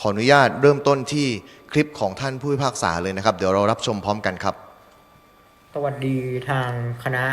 ขออนุญาตเริ่มต้นที่คลิปของท่านผู้พิพากษาเลยนะครับ เดี๋ยวเรารับชมพร้อมกันครับ สวัสดีทางคณะ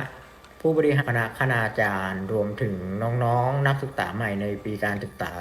ผู้บริหารคณะคณาจารย์ รวมถึงน้องๆ นักศึกษาใหม่ในปีการศึกษา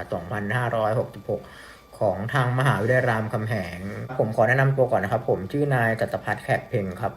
2566 ของทางมหาวิทยาลัยรามคำแหง ผมขอแนะนำตัวก่อนนะครับ ผมชื่อนายจัตพัฒน์แขกเพ่งครับ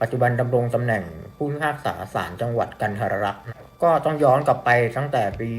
ปัจจุบันดำรงตำแหน่งผู้พิพากษาศาลจังหวัดกันทรรักษ์ ก็ต้องย้อนกลับไปตั้งแต่ปี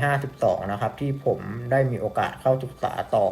2552 นะครับ ที่ผมได้มีโอกาสเข้าศึกษาต่อ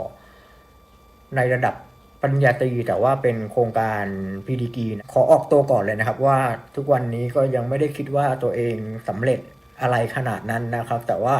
ในระดับปริญญาตรีแต่ว่าเป็นโครงการ PDG นะขอออกตัวก่อนเลยนะครับว่าทุกวันนี้ก็ยังไม่ได้คิดว่าตัวเองสำเร็จอะไรขนาดนั้นนะครับ แต่ว่า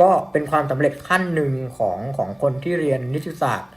ก็เป็นความสำเร็จขั้นหนึ่งของของคนที่เรียนนิติศาสตร์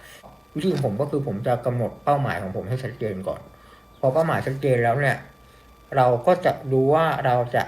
วิธีของผมก็คือผมจะกำหนดเป้าหมายของผมให้ชัดเจนก่อน พอเป้าหมายชัดเจนแล้วเนี่ย เราก็จะรู้ว่าเราจะ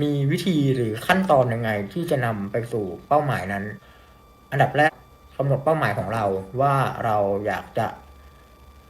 มีวิธีหรือขั้นตอนยังไงที่จะนำไปสู่เป้าหมายนั้น อันดับแรกกำหนดเป้าหมายของเราว่าเราอยากจะ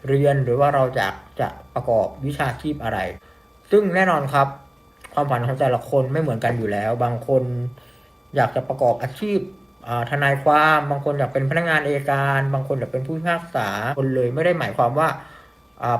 เรียนหรือว่าเราอยากจะประกอบวิชาชีพอะไร ซึ่งแน่นอนครับ ความฝันของแต่ละคนไม่เหมือนกันอยู่แล้ว บางคนอยากจะประกอบอาชีพทนายความ บางคนอยากเป็นพนักงานเอการ บางคนอยากเป็นผู้พิพากษา คนเลยไม่ได้หมายความว่า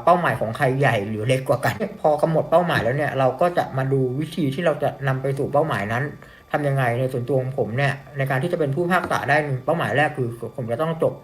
เป้าหมายของใครใหญ่หรือเล็กกว่ากัน พอกำหนดเป้าหมายแล้วเนี่ยเราก็จะมาดูวิธีที่เราจะนำไปสู่เป้าหมายนั้นทำยังไงในส่วนตัวของผมเนี่ยในการที่จะเป็นผู้พิพากษาได้เป้าหมายแรกคือผมจะต้องจบ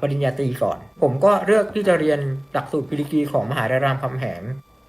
ปริญญาตรีก่อน ผมก็เลือกที่จะเรียนหลักสูตรปริกีของมหาวิทยาลัยรามคำแหง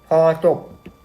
พอจบ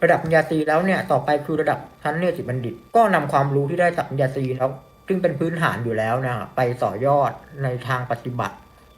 ระดับปริญญาตรีแล้วเนี่ยต่อไปคือระดับชั้นเนติบัณฑิต ก็นำความรู้ที่ได้จากปริญญาตรีแล้วซึ่งเป็นพื้นฐานอยู่แล้วนะไปต่อยอดในทางปฏิบัติ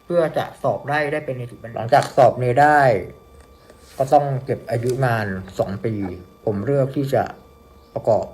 เพื่อจะสอบได้ได้เป็นเนติบัณฑิตหลังจากสอบเนได้ ก็ต้องเก็บอายุงานสองปี ผมเลือกที่จะประกอบ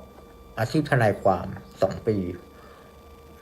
อาชีพทนายความสองปี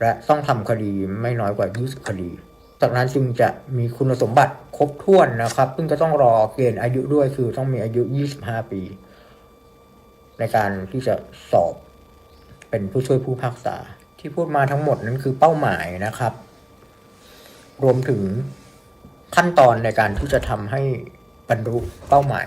และต้องทำคดีไม่น้อยกว่า 20 คดี จากนั้นจึงจะมีคุณสมบัติครบถ้วนนะครับ ซึ่งก็ต้องรอเกณฑ์อายุด้วยคือต้องมีอายุ 25 ปี ในการที่จะสอบเป็นผู้ช่วยผู้พิพากษา ที่พูดมาทั้งหมดนั้นคือเป้าหมายนะครับ รวมถึงขั้นตอนในการที่จะทำให้บรรลุเป้าหมาย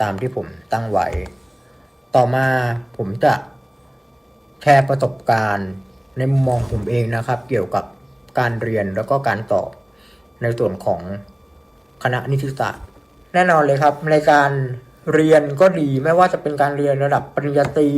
ตามที่ผมตั้งไว้ ต่อมาผมจะแชร์ประสบการณ์ในมุมมองผมเองนะครับ เกี่ยวกับการเรียนแล้วก็การตอบในส่วนของคณะนิติศาสตร์ แน่นอนเลยครับ ในการเรียนก็ดีไม่ว่าจะเป็นการเรียนระดับปริญญาตรี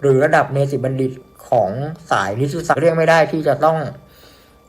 หรือระดับเนติบัณฑิตของสายนิติศาสตร์เรียกไม่ได้ที่จะต้อง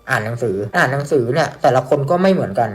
อ่านหนังสือ อ่านหนังสือเนี่ยแต่ละคนก็ไม่เหมือนกัน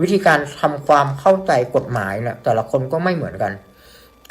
วิธีการทำความเข้าใจกฎหมายเนี่ยแต่ละคนก็ไม่เหมือนกัน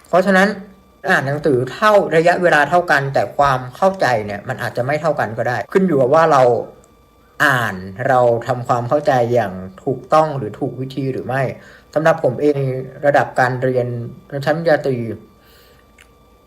เพราะฉะนั้นอ่านหนังสือเท่าระยะเวลาเท่ากัน แต่ความเข้าใจเนี่ยมันอาจจะไม่เท่ากันก็ได้ ขึ้นอยู่กับว่าเราอ่านเราทำความเข้าใจอย่างถูกต้องหรือถูกวิธีหรือไม่สำหรับผมเองระดับการเรียนชั้นปริญญาตรี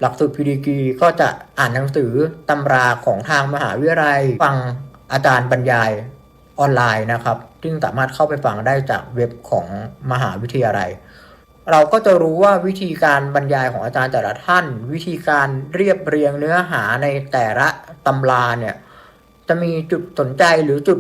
หลักสูตร PDG ก็จะอ่านหนังสือตำราของทางมหาวิทยาลัยฟัง อาจารย์บรรยายออนไลน์นะครับ ซึ่งสามารถเข้าไปฟังได้จากเว็บของมหาวิทยาลัย เราก็จะรู้ว่าวิธีการบรรยายของอาจารย์แต่ละท่าน วิธีการเรียบเรียงเนื้อหาในแต่ละตำราเนี่ยจะมีจุดสนใจหรือจุด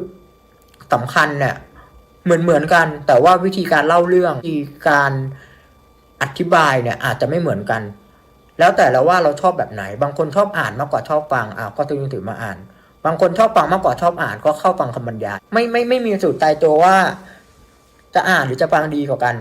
สำคัญเนี่ยเหมือนเหมือนกัน แต่ว่าวิธีการเล่าเรื่องวิธีการอธิบายเนี่ยอาจจะไม่เหมือนกัน แล้วแต่ละว่าเราชอบแบบไหน บางคนชอบอ่านมากกว่าชอบฟังอะก็ตึงถือมาอ่าน บางคนชอบฟังมากกว่าชอบอ่านก็เข้าฟังคำบรรยาย ไม่ไม่ไม่มีสูตรตายตัวว่า จะอ่านหรือจะฟังดีกว่ากัน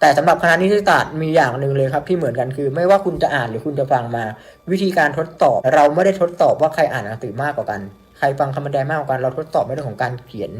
แต่สำหรับคณะนิติศาสตร์มีอย่างหนึ่งเลยครับที่เหมือนกันคือ ไม่ว่าคุณจะอ่านหรือคุณจะฟังมา วิธีการทดสอบ เราไม่ได้ทดสอบว่าใครอ่านหนังสือมากกว่ากัน ใครฟังคำบรรยายมากกว่ากัน เราทดสอบในเรื่องของการเขียน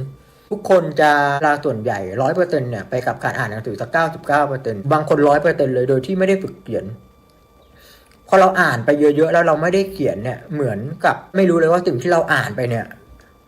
ทุกคนจะลาส่วนใหญ่ร้อยเปอร์เซ็นต์เนี่ยไปกับการอ่านหนังสือสักเก้าสิบเก้าเปอร์เซ็นต์บางคนร้อยเปอร์เซ็นต์เลยโดยที่ไม่ได้ฝึกเขียน พอเราอ่านไปเยอะๆแล้วเราไม่ได้เขียนเนี่ยเหมือนกับไม่รู้เลยว่าสิ่งที่เราอ่านไปเนี่ย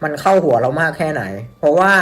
มันเข้าหัวเรามากแค่ไหน เพราะว่า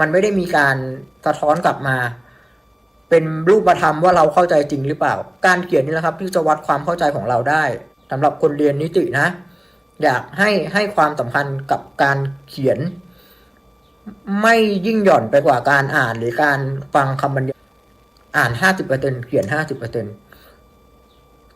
มันไม่ได้มีการสะท้อนกลับมา เป็นรูปธรรมว่าเราเข้าใจจริงหรือเปล่า การเขียนนี่แหละครับ ที่จะวัดความเข้าใจของเราได้สำหรับคนเรียนนิตินะ อยากให้ให้ความสำคัญกับการเขียน ไม่ยิ่งหย่อนไปกว่าการอ่านหรือการฟังคำบรรยายอ่านห้าสิบเปอร์เซ็นเขียนห้าสิบเปอร์เ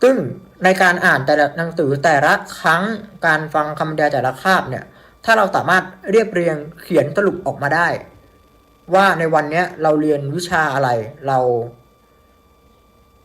ซึ่งในการอ่านแต่ละหนังสือแต่ละครั้งการฟังคำบรรยายแต่ละคาบเนี่ย ถ้าเราสามารถเรียบเรียงเขียนสรุปออกมาได้ ว่าในวันเนี้ยเราเรียนวิชาอะไรเรา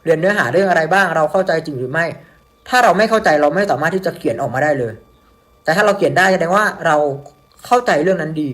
เรียนเนื้อหาเรื่องอะไรบ้าง เราเข้าใจจริงหรือไม่ ถ้าเราไม่เข้าใจเราไม่สามารถที่จะเขียนออกมาได้เลย แต่ถ้าเราเขียนได้แสดงว่าเราเข้าใจเรื่องนั้นดี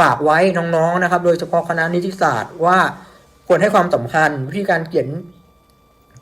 ฝากไว้น้องๆนะครับ โดยเฉพาะคณะนิติศาสตร์ว่าควรให้ความสำคัญวิธีการเขียน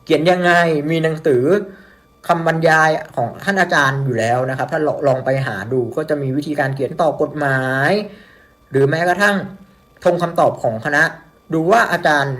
เขียนยังไงมีหนังสือคำบรรยายของท่านอาจารย์อยู่แล้วนะครับ ถ้าลองลองไปหาดูก็จะมีวิธีการเขียนต่อกฎหมาย หรือแม้กระทั่งทงคำตอบของคณะ ดูว่าอาจารย์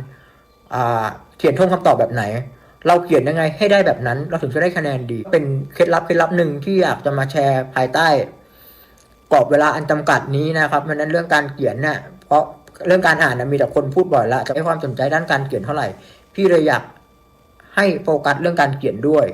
เขียนทงคำตอบแบบไหน เราเขียนยังไงให้ได้แบบนั้น เราถึงจะได้คะแนนดี เป็นเคล็ดลับเคล็ดลับหนึ่งที่อยากจะมาแชร์ภายใต้กรอบเวลาอันจำกัดนี้นะครับเพราะฉะนั้นเรื่องการเขียนเนี่ยเพราะเรื่องการอ่านนะมีแต่คนพูดบ่อยละจะให้ความสนใจด้านการเขียนเท่าไหร่ พี่เลยอยาก ให้โฟกัสเรื่องการเขียนด้วย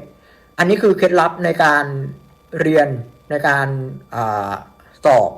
อันนี้คือเคล็ดลับในการเรียนในการอสอบ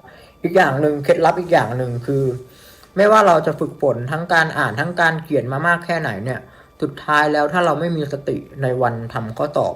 อีกอย่างหนึ่งเคล็ดลับอีกอย่างหนึ่งคือ ไม่ว่าเราจะฝึกฝนทั้งการอ่านทั้งการเขียนมามากแค่ไหนเนี่ย สุดท้ายแล้วถ้าเราไม่มีสติในวันทำข้อสอบ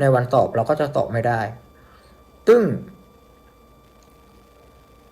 ในวันสอบเราก็จะสอบไม่ได้ ซึ่ง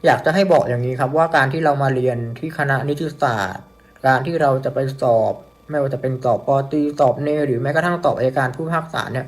อยากจะให้บอกอย่างนี้ครับว่าการที่เรามาเรียนที่คณะนิติศาสตร์ การที่เราจะไปสอบ ไม่ว่าจะเป็นสอบปอตีสอบเนหรือแม้กระทั่งสอบอัยการผู้พิพากษาเนี่ย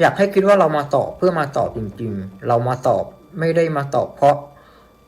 อยากให้คิดว่าเรามาสอบเพื่อมาสอบจริง ๆ เรามาสอบไม่ได้มาสอบเพราะ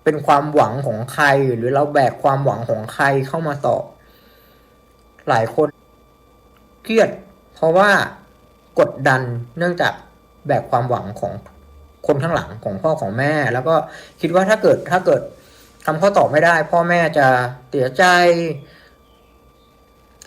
เป็นความหวังของใคร หรือเราแบกความหวังของใครเข้ามาสอบ หลายคนเครียด เพราะว่ากดดันเนื่องจากแบกความหวังของคนข้างหลังของพ่อของแม่ แล้วก็คิดว่าถ้าเกิดถ้าเกิดทำข้อสอบไม่ได้ พ่อแม่จะเสียใจ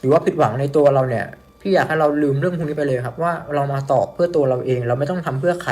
รือว่าผิดหวังในตัวเราเนี่ย พี่อยากให้เราลืมเรื่องพวกนี้ไปเลยครับ ว่าเรามาสอบเพื่อตัวเราเอง เราไม่ต้องทำเพื่อใคร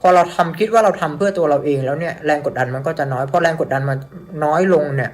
พอเราทำคิดว่าเราทำเพื่อตัวเราเองแล้วเนี่ยแรงกดดันมันก็จะน้อยพอแรงกดดันมันน้อยลงเนี่ย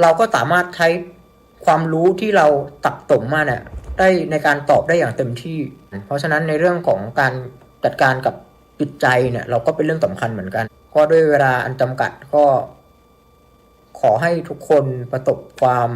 เราก็สามารถใช้ความรู้ที่เราตักตมมาเนี่ยได้ในการตอบได้อย่างเต็มที่ เพราะฉะนั้นในเรื่องของการจัดการกับจิตใจเนี่ยเราก็เป็นเรื่องสำคัญเหมือนกัน ก็ด้วยเวลาอันจำกัดก็ ขอให้ทุกคนประสบความ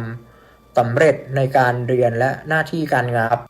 สำเร็จในการเรียนและหน้าที่การงานครับ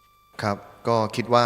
ครับ ก็คิดว่า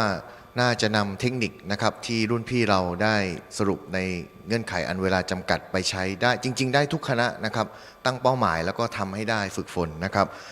น่าจะนำเทคนิคนะครับที่รุ่นพี่เราได้สรุปในเงื่อนไขอันเวลาจำกัดไปใช้ได้จริง ๆ ได้ทุกคณะนะครับ ตั้งเป้าหมายแล้วก็ทำให้ได้ฝึกฝนนะครับ